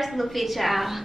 first little fit, y'all. Uh,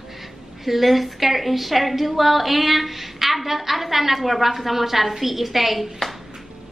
little skirt and shirt duo. And I, I decided not to wear a bra because I want y'all to see if they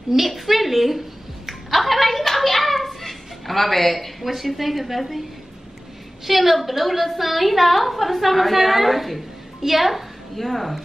knit friendly. Okay, like you got me eyes. Oh, my bad. What you thinking, baby? She a little blue little sun, you know, for the Oh, summertime. yeah, I like it. Yeah? Yeah.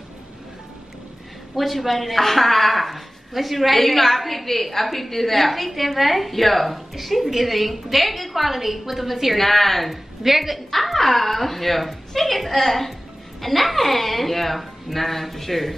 What you rated at? What you yeah, rated you know, I picked it. I picked this out. You picked it, babe? Yeah. She's giving very good quality with the material. Nine. Very good. Ah, Yeah. she gets a, a nine. Yeah. Nine for sure.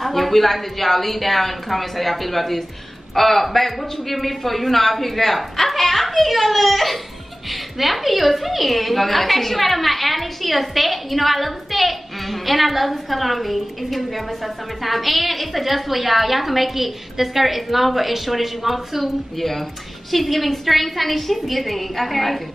I Yeah, we like that y'all leave down in the comments how y'all feel about this. Uh, babe, what you give me for, you know, I picked it out. Okay, I'll give you a little. Then I'll give you a 10. You gonna give me a Okay, she right on my alley. She a set. You know I love a set. Mhm. And I love this color on me. It's giving very much so summertime. And it's adjustable, y'all. Y'all can make it the skirt as long or as short as you want to. Yeah. She's giving strings, honey. She's giving. Okay. I like it.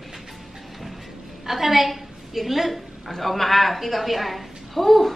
Okay, babe. You can look. I can open my eyes. You gonna be alright. Whew.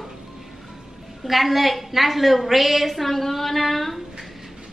Got a little, nice little red sun going on.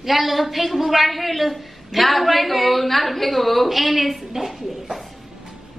Got a little peekaboo right here, little peekaboo Not a right here. not a pickle. And it's necklace.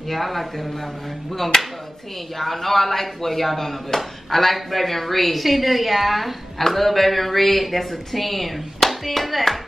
Yeah, I like that a lot, man. We're gonna give her a 10. Y'all know I like, well, y'all don't know, but I like Baby in Red. She do, y'all. I love Baby in Red. That's a 10. I see you there.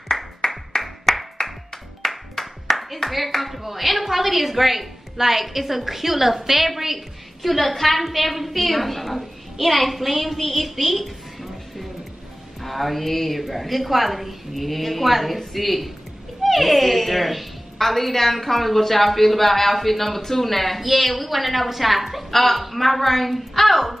It's very comfortable. And the quality is great. Like, it's a cute little fabric, cute little cotton fabric feel. Like it. It ain't flimsy, it fits. Let me feel it. Oh, yeah, bro. Good quality. Yeah, Good quality. that's it. That's it there. I'll leave down in the comments what y'all feel about outfit number two now. Yeah, we want to know what y'all think. Uh, my ring. Oh,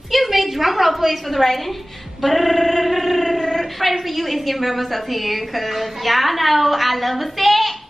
excuse me, drum roll please for the rating. Brrrr. Rating for you is giving very much a 10 because y'all know I love a set.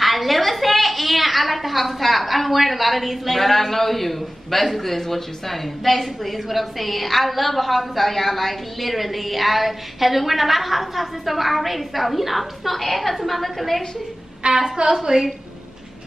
I love a set and I like the halter top. I've been wearing a lot of these lately. But I know you. Basically, is what you're saying. Basically is what I'm saying. I love a halter top, y'all. Like literally, I have been wearing a lot of halter tops this summer already. So you know, I'm just gonna add her to my little collection. Eyes closed, please.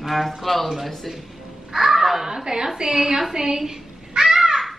Eyes closed, I see. Ah, okay, I'm seeing, I'm seeing. Ah!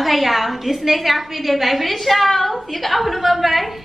Okay, y'all, this next outfit that baby the show. You can open them up, babe.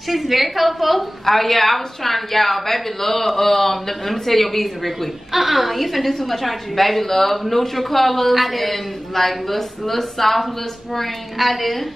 She's very colorful. Oh yeah, I was trying to y'all. Baby love. Um, let, let me tell you your business real quick. Uh-uh, you finna do too much, aren't you? Baby love neutral colors I do. and like little, little soft, little spring. I do.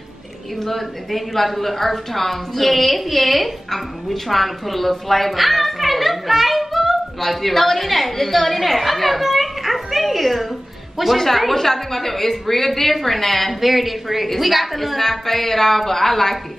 you look, then you like the little earth tones. Too. Yes, yes. I'm, we trying to put a little flavor. Ah, somewhere, okay, know. flavor. Like this Throw it in there. Just throw it in there. Okay, yeah. babe. I see you. What, y'all, think? what y'all think about that? It's real different now. Very different. It's we not, got the It's little. not fade at all, but I like it.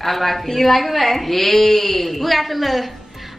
I like it. You like it, babe? Yeah. We got the little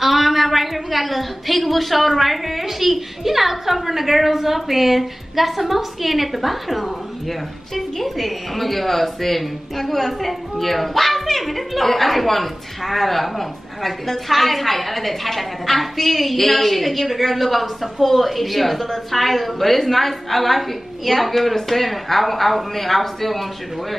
arm out right here. We got a little peekaboo shoulder right here. She, you know, covering the girls up and got some more skin at the bottom. Yeah. She's giving. I'm gonna give her a seven. You wanna go out seven? Yeah. Why a seven? This Yeah, little. I just want it tighter. I want. I like that The tight, tighter. tight. I like that tight, tight, tight, tight. I feel you. You know, she could give the girl a little bit of support if she was a little tighter. But it's nice. I like it. Yeah. We're gonna give it a seven. I, I, I mean, I still want you to wear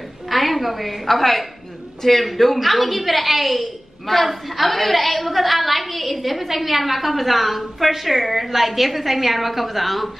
it. I am gonna wear it. Okay, Tim, do I'm gonna give it an eight. My- Cause I'm gonna give it an eight because I like it. It's definitely taking me out of my comfort zone for sure. Like definitely taking me out of my comfort zone.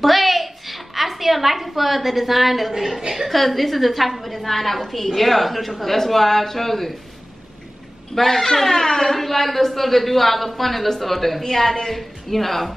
But I still like it for the design of it. Cause this is the type of a design I would pick. Yeah, neutral colors. that's why I chose it. But ah! cause, you, cause you like the stuff that do all the funny little stuff there. Yeah, I do. You know.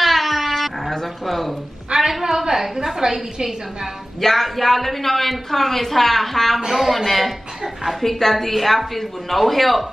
Eyes are closed. Alright, go back. Cause I feel like you be changed sometimes. Y'all, y'all, let me know in the comments how how I'm doing that. I picked out these outfits with no help,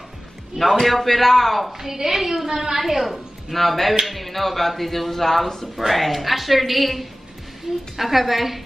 no help at all. She didn't use none of my help. No, baby didn't even know about this. It was all a surprise. I sure did. Okay, babe.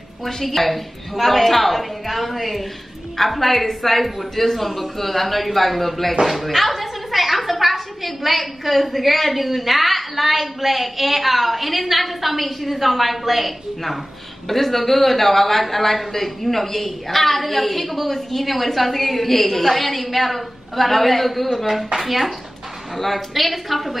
When she get Hey, who my gonna talk? go ahead. I played it safe with this one because I know you like a little black and black. I was just gonna say, I'm surprised she black because the girl do not like black at all. And it's not just on me, she just don't like black. No, but this look good though. I like I like the look. You know, yeah. I Ah, like the it, little yeah. peekaboo is even what it's supposed to give. Yeah, yeah, So yeah. it ain't even matter about No, the it look good, man. Yeah. I like it. And it's comfortable,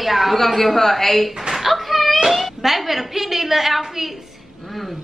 y'all. We're gonna give her an eight. Okay. Baby pick these little outfits. Mm.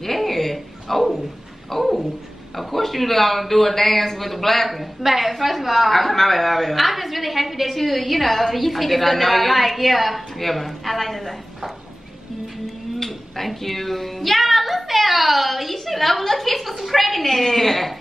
Yeah. Oh. Oh. Of course you gonna do a dance with the black one. But first of all, I, my bad, my bad. I'm just really happy that you, you know, you I pick did not that I like. Yeah. Yeah, man. I like that. Mm. Thank you. Y'all, look at You should love a little kiss for some credit now.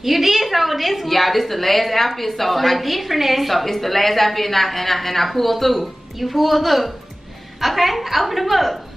You did so this one. Yeah, this the last outfit, so It's I, different. so it's the last outfit, and I and I and I pulled through. You pulled through. Okay, open the up.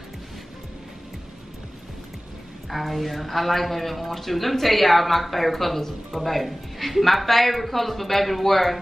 I yeah, I like baby orange too. Let me tell y'all my favorite colors for baby. my favorite colors for baby were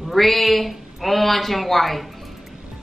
red, orange, and white.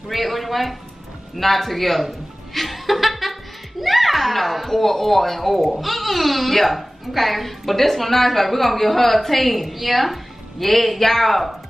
Red, orange, white. Not together. no. No, or or and or. Mm-mm. Yeah, Okay. but this one nice, baby. We're gonna give her a ten. Yeah. Yeah, y'all.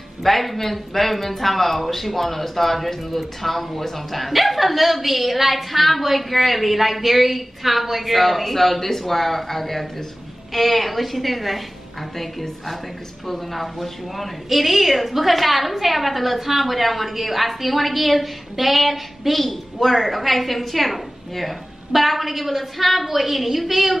Baby been baby been talking about she wanna start dressing a little tomboy sometimes. That's a little bit like tomboy girly, like very tomboy girly. so so this why I got this one. and what she says that? I think it's I think it's pulling off what you wanted. It is because y'all. Let me tell you about the little tomboy that I want to give. I still want to give bad B word. Okay, same channel. Yeah. But I want to give a little tomboy in it. You feel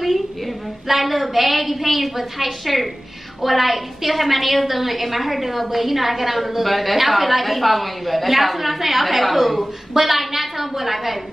me? Yeah, bro. Like little baggy pants but tight shirt. Or like still have my nails done and my hair done, but you know I got on a little But that's outfit all, like that's following you, but that's Y'all see what I'm saying? Okay, cool. But like not telling boy like baby.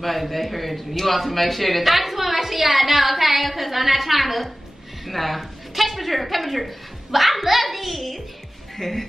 But they heard you. You want to make sure that I just want to make sure y'all know, okay? Because I'm not trying to nah. catch my drill, catch my drill. But I love these.